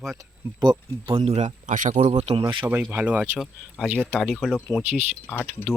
সুপ্রভাত বন্ধুরা, আশা করব তোমরা সবাই ভালো আছো। আজকের তারিখ হলো পঁচিশ আট দু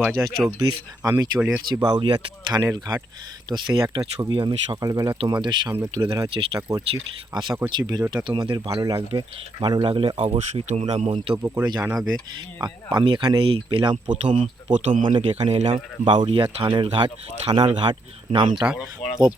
আমি চলে এসেছি বাউরিয়া থানের ঘাট। তো সেই একটা ছবি আমি সকালবেলা তোমাদের সামনে তুলে ধরার চেষ্টা করছি। আশা করছি ভিডিওটা তোমাদের ভালো লাগবে। ভালো লাগলে অবশ্যই তোমরা মন্তব্য করে জানাবে। আমি এখানে এই পেলাম প্রথম প্রথম মানে এখানে এলাম বাউরিয়া থানের ঘাট, থানার ঘাট নামটা।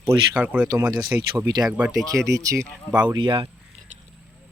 পরিষ্কার করে তোমাদের সেই ছবিটা একবার দেখিয়ে দিচ্ছি। বাউরিয়া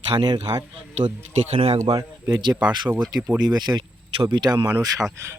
থানের ঘাট। তো দেখে একবার এর যে পার্শ্ববর্তী পরিবেশের ছবিটা, মানুষ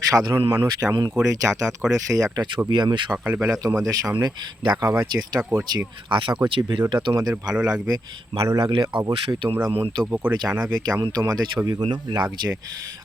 সাধারণ মানুষ কেমন করে যাতায়াত করে, সেই একটা ছবি আমি সকালবেলা তোমাদের সামনে দেখাবার চেষ্টা করছি। আশা করছি ভিডিওটা তোমাদের ভালো লাগবে। ভালো লাগলে অবশ্যই তোমরা মন্তব্য করে জানাবে কেমন তোমাদের ছবিগুলো লাগছে।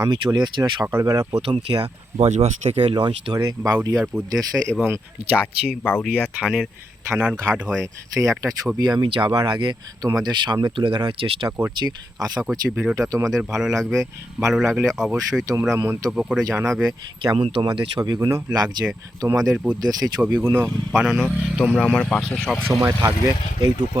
আমি চলে এসেছি না সকালবেলা প্রথম খেয়া বজবাস থেকে লঞ্চ ধরে বাউরিয়ার উদ্দেশ্যে এবং যাচ্ছি বাউরিয়া থানের থানার ঘাট হয়ে। সেই একটা ছবি আমি যাবার আগে তোমাদের সামনে তুলে ধরার চেষ্টা করছি। আশা করছি ভিডিওটা তোমাদের ভালো লাগবে। ভালো লাগলে অবশ্যই তোমরা মন্তব্য করে জানাবে কেমন তোমাদের ছবিগুলো লাগছে। তোমাদের উদ্দেশ্যে ছবিগুলো বানানো। তোমরা আমার পাশে সব সময় থাকবে। এইটুকু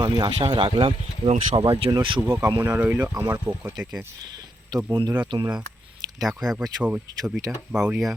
আমি আশা রাখলাম এবং সবার জন্য শুভ কামনা রইল আমার পক্ষ থেকে। তো বন্ধুরা, তোমরা দেখো একবার ছবি ছবিটা, বাউরিয়া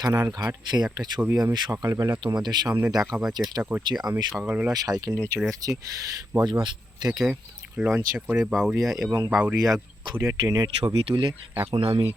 থানার ঘাট। সেই একটা ছবি আমি সকালবেলা তোমাদের সামনে দেখাবার চেষ্টা করছি। আমি সকালবেলা সাইকেল নিয়ে চলে এসেছি বজবাস থেকে লঞ্চে করে বাউরিয়া এবং বাউরিয়া ঘুরে ট্রেনের ছবি তুলে এখন আমি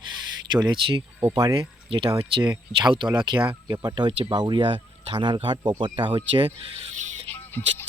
চলেছি ওপারে, যেটা হচ্ছে ঝাউতলাখিয়া। পেপারটা হচ্ছে বাউরিয়া থানার ঘাট পপরটা হচ্ছে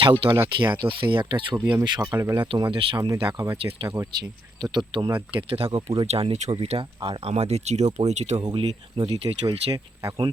ঝাউতলা খেয়া তো সেই একটা ছবি আমি সকালবেলা তোমাদের সামনে দেখাবার চেষ্টা করছি। তো তো তোমরা দেখতে থাকো পুরো জার্নি ছবিটা। আর আমাদের চিরপরিচিত হুগলি নদীতে চলছে এখন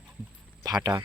ভাটা।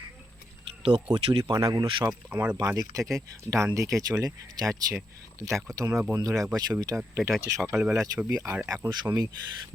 তো কচুরি পানাগুলো সব আমার বাঁ দিক থেকে ডান দিকে চলে যাচ্ছে। তো দেখো তোমরা বন্ধুরা একবার ছবিটা এটা হচ্ছে সকালবেলার ছবি। আর এখন সময়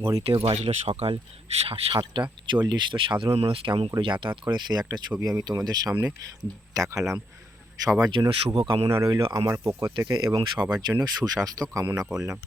ঘড়িতে বাজলো সকাল সাতটা চল্লিশ। তো সাধারণ মানুষ কেমন করে যাতায়াত করে সেই একটা ছবি আমি তোমাদের সামনে দেখালাম। সবার জন্য শুভ কামনা রইল আমার পক্ষ থেকে এবং সবার জন্য সুস্বাস্থ্য কামনা করলাম।